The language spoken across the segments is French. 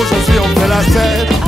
Aujourd'hui on fait la fête.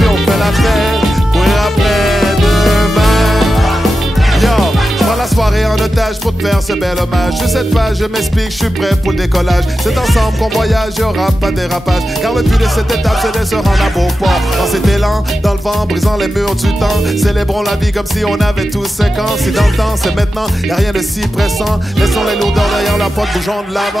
Soirée en otage pour te faire ce bel hommage. Sur cette page, je m'explique, je suis prêt pour le décollage. C'est ensemble qu'on voyage, il aura pas dérapage. Car le but de cette étape, c'est de se rendre à beau port. Dans cet élan, dans le vent, brisant les murs du temps. Célébrons la vie comme si on avait tous 5 ans. Si dans le temps, c'est maintenant, y a rien de si pressant. Laissons les lourdeurs derrière la porte, bougeons de l'avant.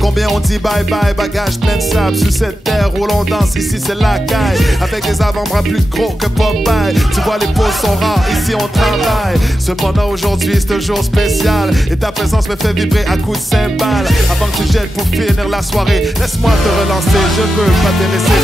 Combien on dit bye bye, bagage plein de sable. Sur cette terre où l'on danse, ici c'est la caille. Avec des avant-bras plus gros que Popeye. Tu vois, les pauses sont rares, ici on travaille. Cependant, aujourd'hui, c'est un jour spécial. Et ta présence me fait vibrer à coups de cymbales. Avant que tu jettes pour finir la soirée, laisse-moi te relancer, je veux pas te laisser.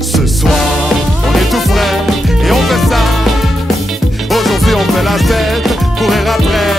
Ce soir, on est tout frais et on fait ça. Aujourd'hui, on fait la fête pour rire après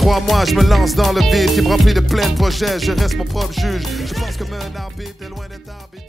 trois mois, je me lance dans le vide qui me remplit de plein de projets. Je reste mon propre juge. Je pense que un arbitre est loin d'être arbitraire.